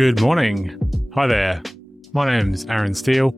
Good morning. Hi there. My name's Aaron Steele,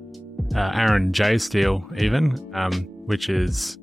uh, Aaron J. Steele, even, um, which is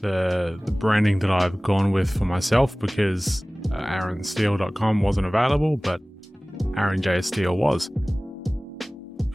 the, the, branding that I've gone with for myself because uh, aaronsteele.com wasn't available, but Aaron J. Steele was.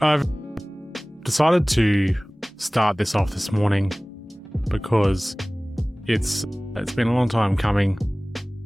I've decided to start this off this morning because it's it's been a long time coming.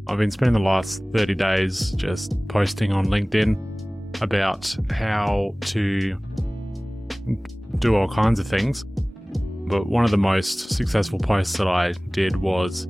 I've been spending the last 30 days just posting on LinkedIn about how to do all kinds of things. But one of the most successful posts that I did was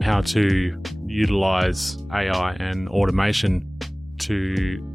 how to utilize AI and automation to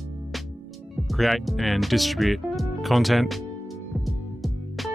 create and distribute content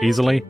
easily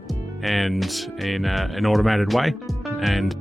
and in a, an automated way. And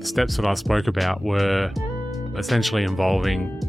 the steps that I spoke about were essentially involving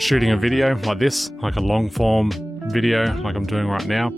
shooting a video like this, like a long form video, like I'm doing right now,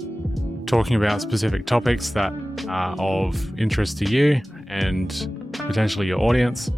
talking about specific topics that are of interest to you and potentially your audience,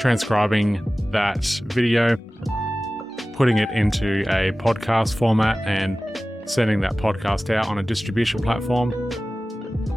transcribing that video, putting it into a podcast format, and sending that podcast out on a distribution platform,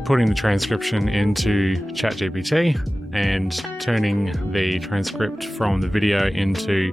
putting the transcription into ChatGPT, and turning the transcript from the video into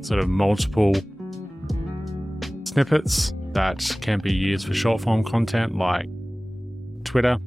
sort of multiple snippets that can be used for short form content like Twitter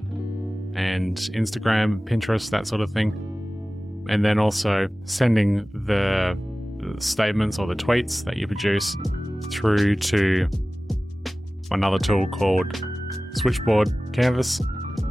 and Instagram, Pinterest, that sort of thing. And then also sending the statements or the tweets that you produce through to another tool called Switchboard Canvas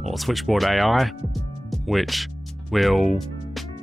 or Switchboard AI, which will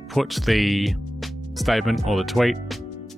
put the statement or the tweet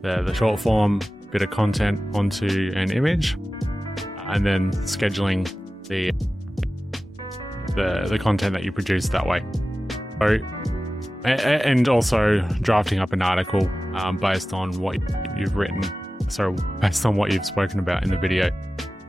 the, the short form bit of content onto an image and then scheduling the the, the content that you produce that way. So, and also drafting up an article um, based on what you've written, so based on what you've spoken about in the video.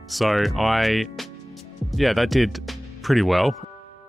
So I, yeah, that did pretty well.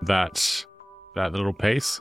That that little piece,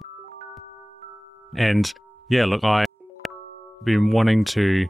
and yeah, look, I been wanting to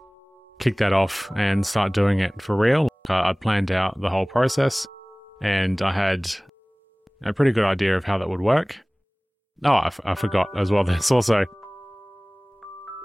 kick that off and start doing it for real. Uh, I planned out the whole process and I had a pretty good idea of how that would work. Oh, I, f- I forgot as well. There's also,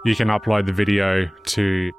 you can upload the video to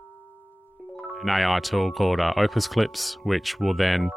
an AI tool called uh, Opus Clips, which will then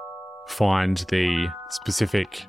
find the specific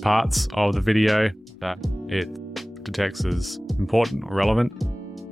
parts of the video that it detects as important or relevant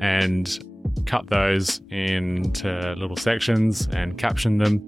and cut those into little sections and caption them.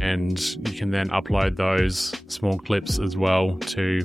And you can then upload those small clips as well to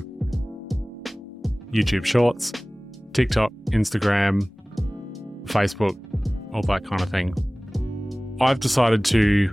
YouTube Shorts, TikTok, Instagram, Facebook, all that kind of thing. I've decided to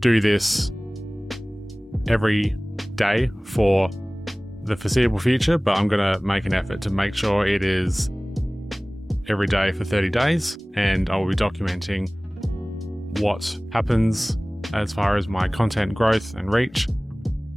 do this every day for the foreseeable future, but I'm going to make an effort to make sure it is every day for 30 days, and I will be documenting what happens as far as my content growth and reach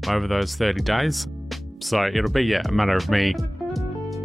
over those 30 days. So it'll be, yeah, a matter of me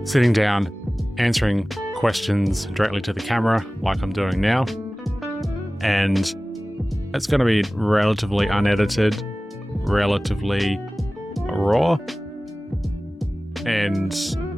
sitting down, answering questions directly to the camera, like I'm doing now. And it's going to be relatively unedited, relatively raw. And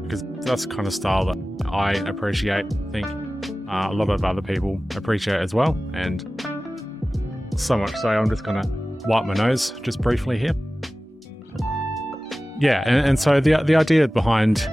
because that's the kind of style that I appreciate. I think uh, a lot of other people appreciate as well. And so much so, I'm just going to wipe my nose just briefly here. Yeah, and, and so the, the idea behind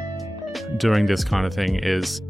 doing this kind of thing is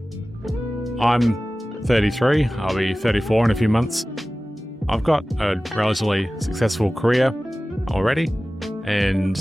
I'm 33, I'll be 34 in a few months. I've got a relatively successful career already, and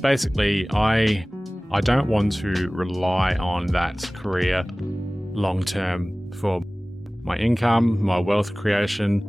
basically, I I don't want to rely on that career long term for my income, my wealth creation,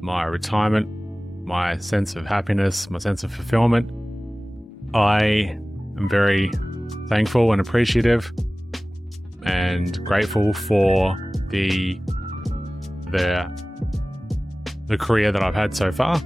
my retirement, my sense of happiness, my sense of fulfillment. I am very thankful and appreciative and grateful for the the the career that I've had so far.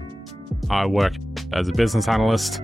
I work as a business analyst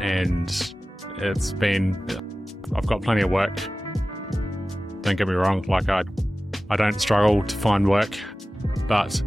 and it's been I've got plenty of work. Don't get me wrong, like I I don't struggle to find work but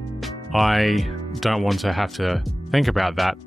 I don't want to have to think about that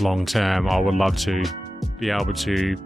long term. I would love to be able to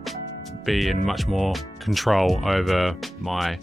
be in much more control over my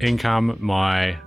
income, my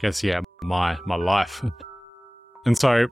guess yeah, my my life. and so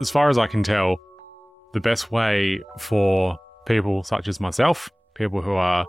as far as I can tell, the best way for people such as myself, people who are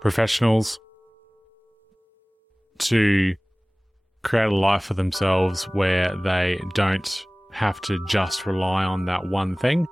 professionals, to create a life for themselves where they don't have to just rely on that one thing,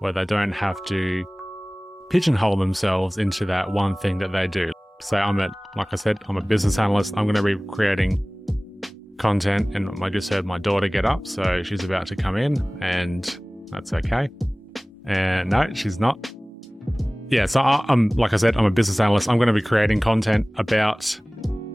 where they don't have to pigeonhole themselves into that one thing that they do. Say, I'm a, like I said, I'm a business analyst. I'm going to be creating content, and I just heard my daughter get up, so she's about to come in, and that's okay. And no, she's not. Yeah, so I, I'm like I said, I'm a business analyst. I'm going to be creating content about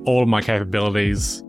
all of my capabilities,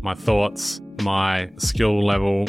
my thoughts, my skill level,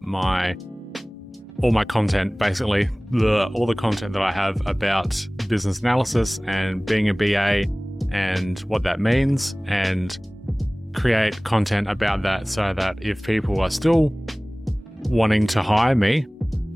my all my content, basically the all the content that I have about business analysis and being a BA and what that means and create content about that so that if people are still wanting to hire me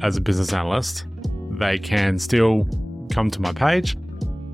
as a business analyst, they can still come to my page.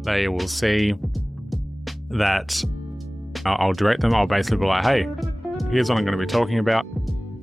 They will see that I'll direct them. I'll basically be like, hey, here's what I'm going to be talking about.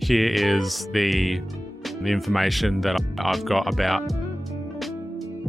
Here is the the information that I've got about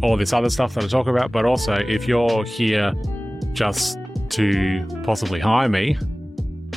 all this other stuff that I talk about. But also, if you're here just to possibly hire me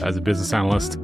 as a business analyst,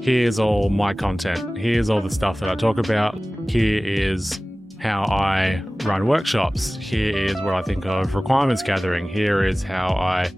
here's all my content. Here's all the stuff that I talk about. Here is how I run workshops. Here is what I think of requirements gathering. Here is how I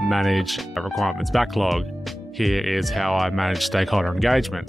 manage a requirements backlog. Here is how I manage stakeholder engagement.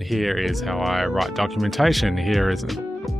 Here is how I write documentation. Here is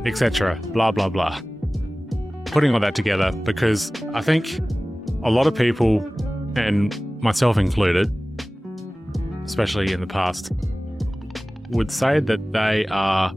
etc. Blah blah blah. Putting all that together because I think a lot of people, and myself included, especially in the past, would say that they are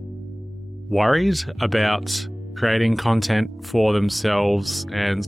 worried about creating content for themselves and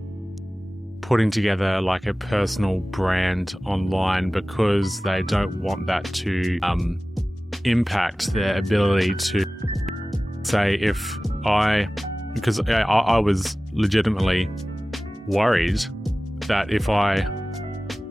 putting together like a personal brand online because they don't want that to um, impact their ability to say if I because I, I was legitimately worried that if I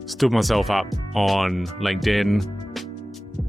stood myself up on LinkedIn,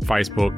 Facebook,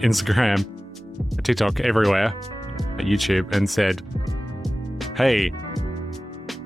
Instagram, TikTok, everywhere, YouTube, and said, Hey,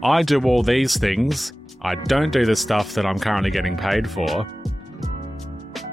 I do all these things. I don't do the stuff that I'm currently getting paid for.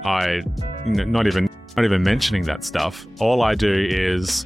I, not even, not even mentioning that stuff. All I do is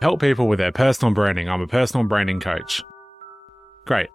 help people with their personal branding. I'm a personal branding coach. Great.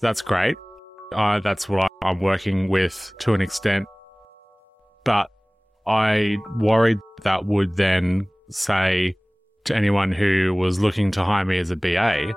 That's great. Uh, that's what I'm working with to an extent. But I worried that would then say to anyone who was looking to hire me as a BA,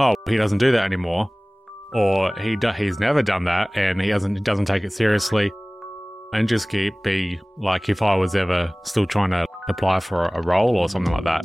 oh, he doesn't do that anymore, or he do- he's never done that and he doesn't doesn't take it seriously, and just keep be like if I was ever still trying to apply for a role or something like that,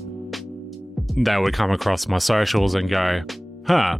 they would come across my socials and go, huh,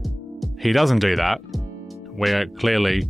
he doesn't do that. We're clearly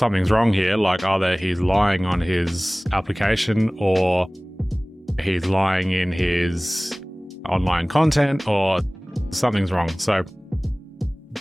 something's wrong here. Like either he's lying on his application or he's lying in his online content or something's wrong. So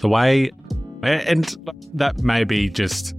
the way, and that may be just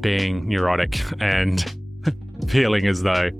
being neurotic and feeling as though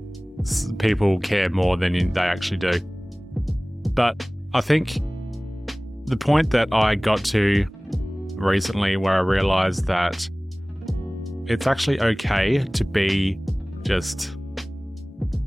people care more than they actually do. But I think the point that I got to recently where I realized that it's actually okay to be just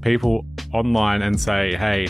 people online and say, hey,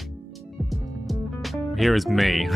here is me,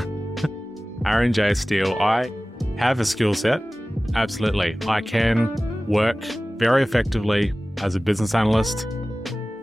Aaron J. Steele. I have a skill set. Absolutely. I can work very effectively as a business analyst,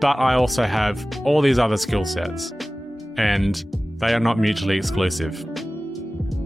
but I also have all these other skill sets, and they are not mutually exclusive.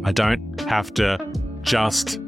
I don't have to just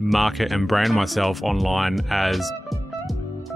market and brand myself online as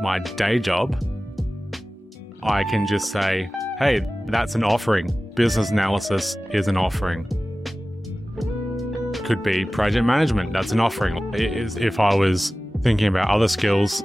my day job. I can just say, hey, that's an offering. Business analysis is an offering. Could be project management, that's an offering. If I was thinking about other skills,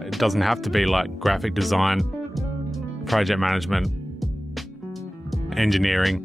it doesn't have to be like graphic design, project management, engineering,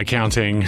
accounting,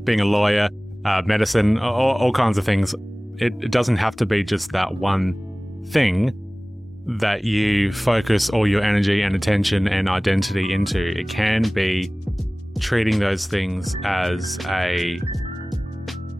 being a lawyer, uh, medicine, all, all kinds of things. It, it doesn't have to be just that one thing that you focus all your energy and attention and identity into. It can be treating those things as a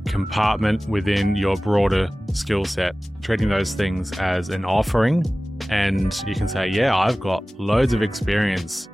compartment within your broader skill set, treating those things as an offering. And you can say, yeah, I've got loads of experience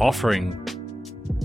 offering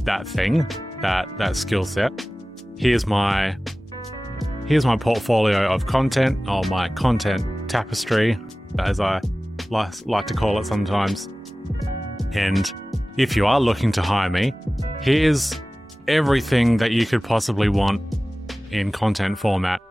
that thing, that that skill set. Here's my here's my portfolio of content or my content tapestry, as I like, to call it sometimes. And if you are looking to hire me, here's everything that you could possibly want in content format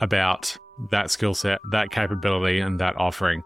about that skill set, that capability, and that offering.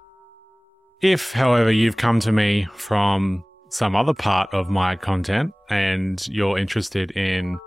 If, however, you've come to me from some other part of my content and you're interested in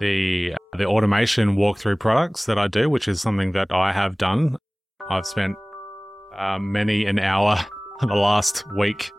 the the automation walkthrough products that I do, which is something that I have done. I've spent uh, many an hour the last week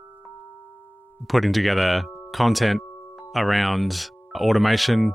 putting together content around automation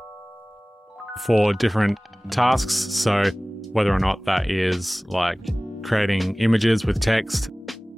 for different tasks. So, whether or not that is like creating images with text,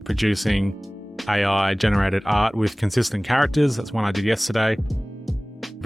producing AI generated art with consistent characters, that's one I did yesterday,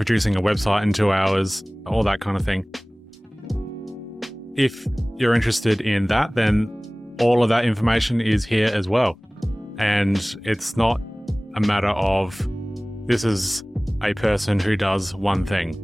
producing a website in two hours, all that kind of thing. If you're interested in that, then all of that information is here as well. And it's not a matter of this is a person who does one thing.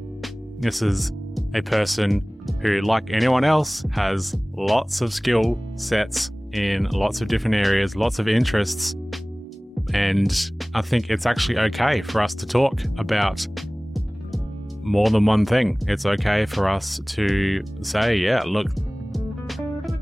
This is a person who, like anyone else, has lots of skill sets in lots of different areas, lots of interests. And I think it's actually okay for us to talk about more than one thing. It's okay for us to say, yeah, look,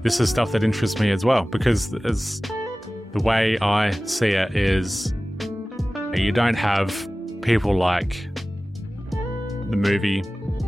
this is stuff that interests me as well because as the way I see it is you don't have people like the movie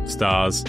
stars.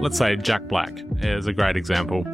Let's say Jack Black is a great example.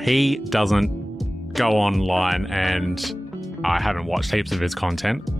He doesn't go online and I haven't watched heaps of his content,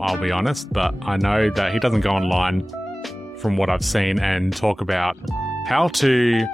I'll be honest, but I know that he doesn't go online from what I've seen and talk about how to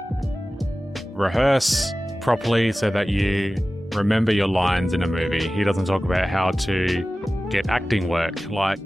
rehearse properly so that you remember your lines in a movie. He doesn't talk about how to get acting work. Like,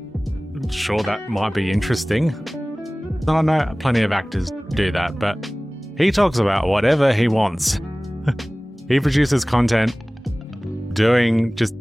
sure, that might be interesting. And I know plenty of actors do that, but he talks about whatever he wants. he produces content doing just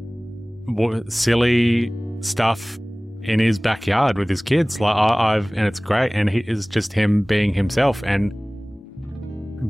silly stuff in his backyard with his kids. Like I, have and it's great, and he is just him being himself. And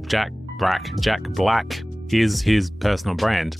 Jack Black, Jack Black is his personal brand.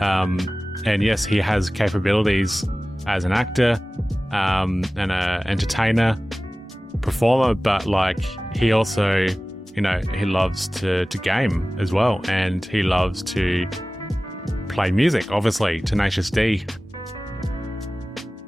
Um, and yes, he has capabilities as an actor um, and an entertainer, performer, but like he also, you know, he loves to, to game as well. And he loves to play music, obviously, Tenacious D.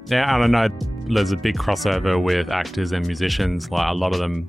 Yeah, and I know. There's a big crossover with actors and musicians. Like a lot of them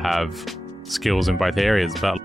have skills in both areas, but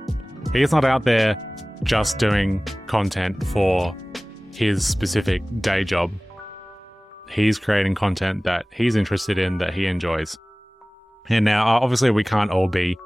he's not out there just doing content for his specific day job. He's creating content that he's interested in, that he enjoys. And now, obviously, we can't all be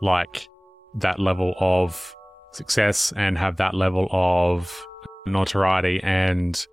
like that level of success and have that level of notoriety and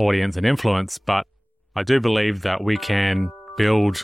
audience and influence, but I do believe that we can build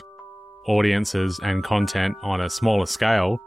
audiences and content on a smaller scale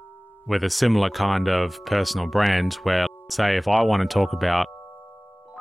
with a similar kind of personal brand where say if I want to talk about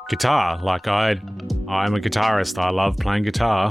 guitar, like I I'm a guitarist, I love playing guitar.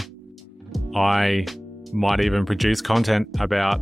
I might even produce content about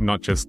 not just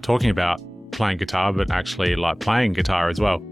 talking about playing guitar, but actually like playing guitar as well.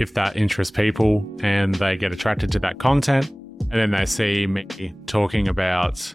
If that interests people and they get attracted to that content, and then they see me talking about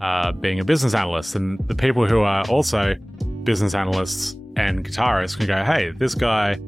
uh, being a business analyst. And the people who are also business analysts and guitarists can go, hey, this guy,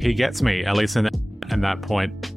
he gets me, at least in, in that point,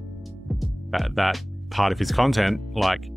that, that part of his content. Like,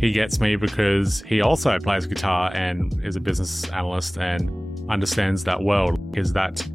he gets me because he also plays guitar and is a business analyst and understands that world, is that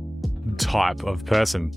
type of person.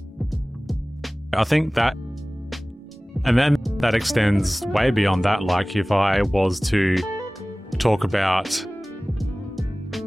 I think that, and then that extends way beyond that. Like if I was to talk about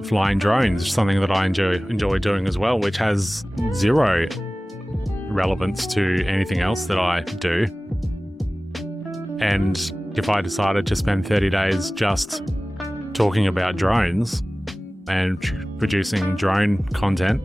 flying drones, something that I enjoy enjoy doing as well, which has zero relevance to anything else that I do. And if I decided to spend 30 days just talking about drones and producing drone content,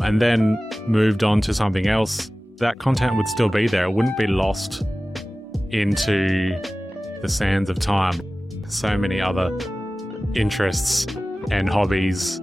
and then moved on to something else, that content would still be there. It wouldn't be lost into the sands of time. So many other interests and hobbies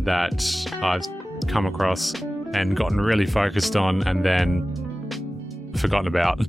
that I've come across and gotten really focused on and then forgotten about.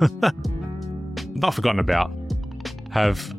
Not forgotten about, have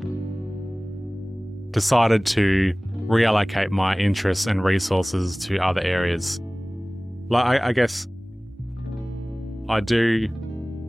decided to reallocate my interests and resources to other areas. Like, I, I guess I do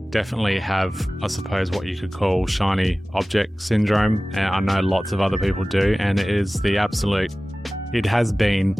definitely have, I suppose, what you could call shiny object syndrome. And I know lots of other people do. And it is the absolute, it has been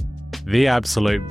the absolute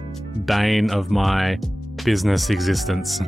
bane of my business existence.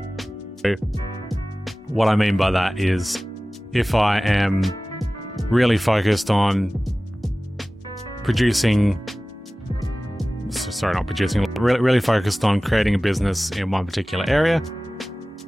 So what I mean by that is if I am really focused on producing sorry not producing really, really focused on creating a business in one particular area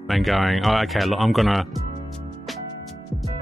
and going oh okay look i'm gonna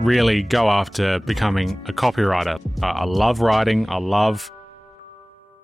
really go after becoming a copywriter. Uh, i love writing. I love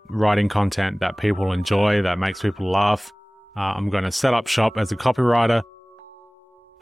writing content that people enjoy that makes people laugh. Uh, i'm going to set up shop as a copywriter.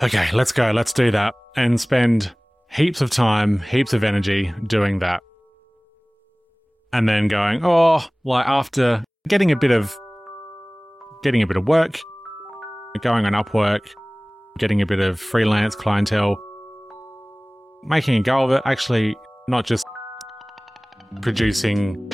Okay let's go. Let's do that and spend heaps of time heaps of energy doing that. And then going, oh, like after getting a bit of getting a bit of work, going on Upwork, getting a bit of freelance clientele, making a go of it, actually not just producing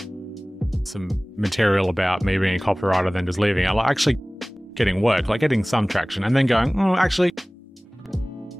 some material about me being a copywriter, then just leaving it, like actually getting work, like getting some traction, and then going, oh, actually,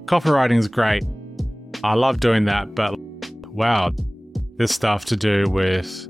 copywriting is great. I love doing that, but wow, this stuff to do with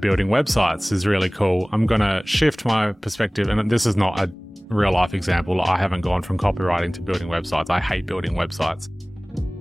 building websites is really cool. I'm going to shift my perspective, and this is not a real life example. I haven't gone from copywriting to building websites. I hate building websites.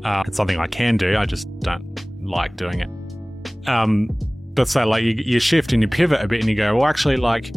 Uh, it's something I can do, I just don't like doing it. Um, but so, like, you, you shift and you pivot a bit and you go, well, actually, like,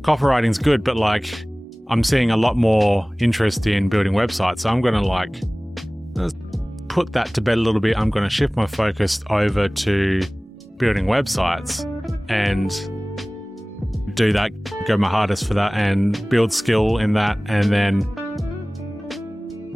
copywriting's good, but like, I'm seeing a lot more interest in building websites. So I'm going to like put that to bed a little bit. I'm going to shift my focus over to building websites and do that, go my hardest for that and build skill in that. And then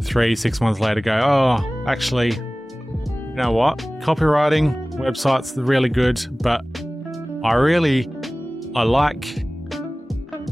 three, six months later, go, oh, actually, you know what? Copywriting, websites, are really good, but I really, I like,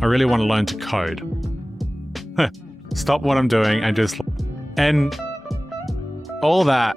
I really want to learn to code. Stop what I'm doing and just, and all that,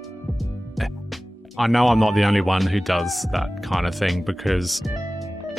I know I'm not the only one who does that kind of thing because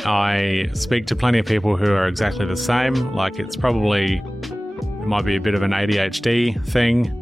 I speak to plenty of people who are exactly the same. Like it's probably, it might be a bit of an ADHD thing.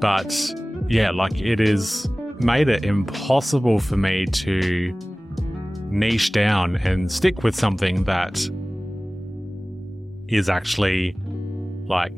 But yeah, like it is made it impossible for me to niche down and stick with something that is actually like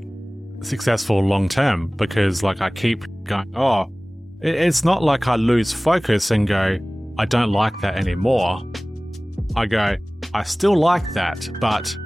successful long term because like I keep going, oh, it's not like I lose focus and go, I don't like that anymore. I go, I still like that, but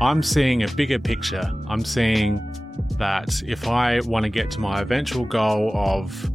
I'm seeing a bigger picture. I'm seeing that if I want to get to my eventual goal of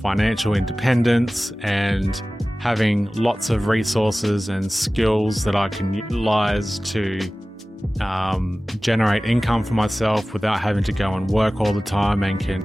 financial independence and having lots of resources and skills that I can utilize to um, generate income for myself without having to go and work all the time and can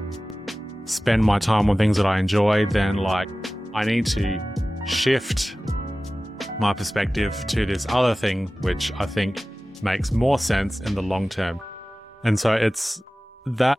spend my time on things that I enjoy, then like I need to shift my perspective to this other thing, which I think makes more sense in the long term. And so it's that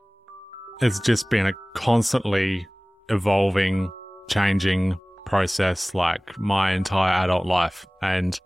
it's just been a constantly evolving, changing process like my entire adult life. And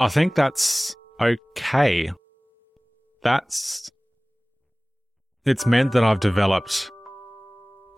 I think that's okay. That's. It's meant that I've developed,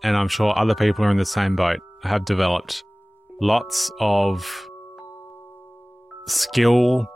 and I'm sure other people are in the same boat, have developed lots of skill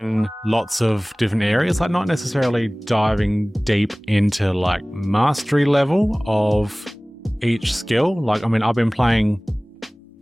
in lots of different areas, like not necessarily diving deep into like mastery level of each skill. Like, I mean, I've been playing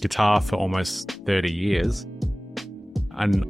guitar for almost 30 years and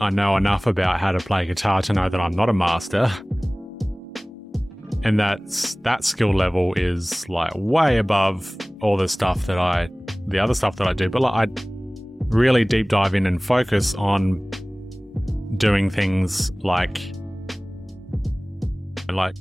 I know enough about how to play guitar to know that I'm not a master. And that's that skill level is like way above all the stuff that I the other stuff that I do. But like I really deep dive in and focus on doing things like like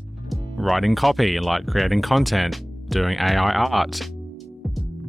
writing copy, like creating content, doing AI art,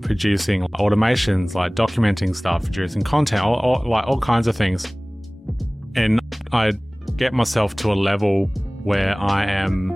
producing automations, like documenting stuff, producing content, all, all, like all kinds of things. And I get myself to a level where I am,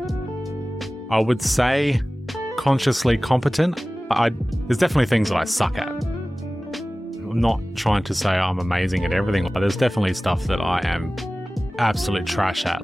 I would say, consciously competent. I there's definitely things that I suck at. Not trying to say I'm amazing at everything. But there's definitely stuff that I am absolute trash at.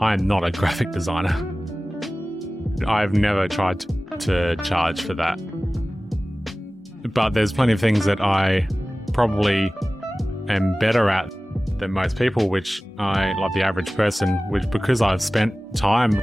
I am not a graphic designer. I've never tried to charge for that. But there's plenty of things that I probably am better at than most people, which I, like the average person, which because I've spent time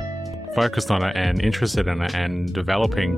focused on it and interested in it and developing,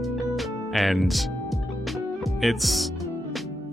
and it's,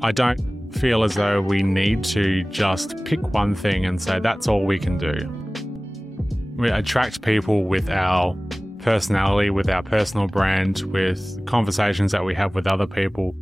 I don't feel as though we need to just pick one thing and say that's all we can do. We attract people with our personality, with our personal brand, with conversations that we have with other people,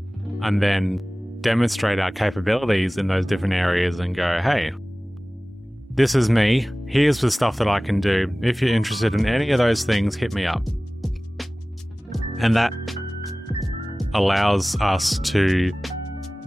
and then demonstrate our capabilities in those different areas and go, hey, this is me. Here's the stuff that I can do. If you're interested in any of those things, hit me up. And that allows us to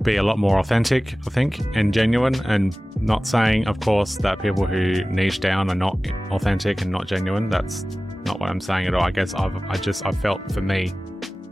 be a lot more authentic, I think, and genuine, and not saying, of course, that people who niche down are not authentic and not genuine. That's not what I'm saying at all. I guess I've I just I've felt for me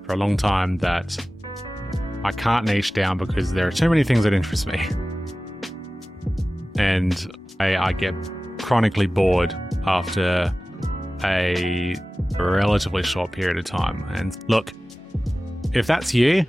for a long time that I can't niche down because there are too many things that interest me, and I, I get chronically bored after a relatively short period of time. And look, if that's you,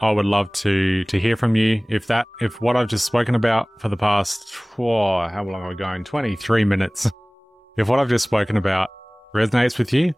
I would love to to hear from you. If that if what I've just spoken about for the past oh, how long are we going? Twenty three minutes. If what I've just spoken about resonates with you,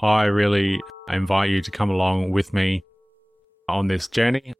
I really invite you to come along with me on this journey.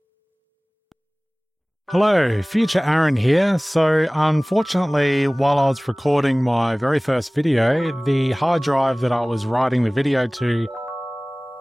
Hello, future Aaron here. So, unfortunately, while I was recording my very first video, the hard drive that I was writing the video to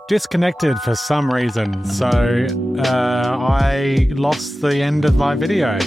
disconnected for some reason. So uh, I lost the end of my video.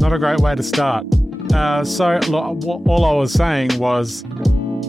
Not a great way to start. Uh, so all I was saying was,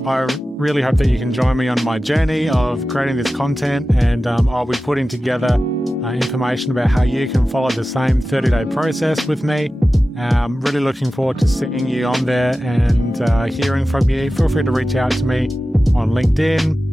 I really hope that you can join me on my journey of creating this content, and um, I'll be putting together uh, information about how you can follow the same 30 day process with me. I'm really looking forward to seeing you on there and uh, hearing from you. Feel free to reach out to me on LinkedIn,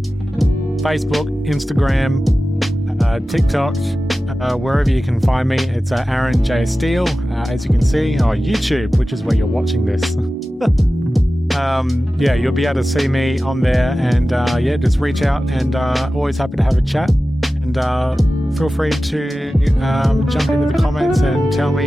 Facebook, Instagram, uh, TikTok, uh, wherever you can find me. It's uh, Aaron J. Steele, uh, as you can see, or YouTube, which is where you're watching this. um, yeah, you'll be able to see me on there, and uh, yeah, just reach out, and uh, always happy to have a chat. And feel free to um, jump into the comments and tell me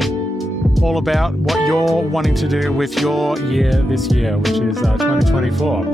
all about what you're wanting to do with your year this year, which is 2024.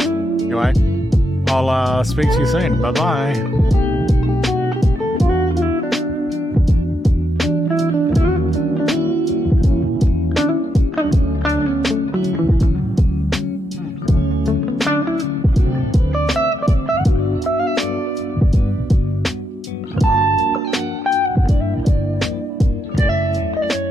Anyway. I'll uh, speak to you soon. Bye bye.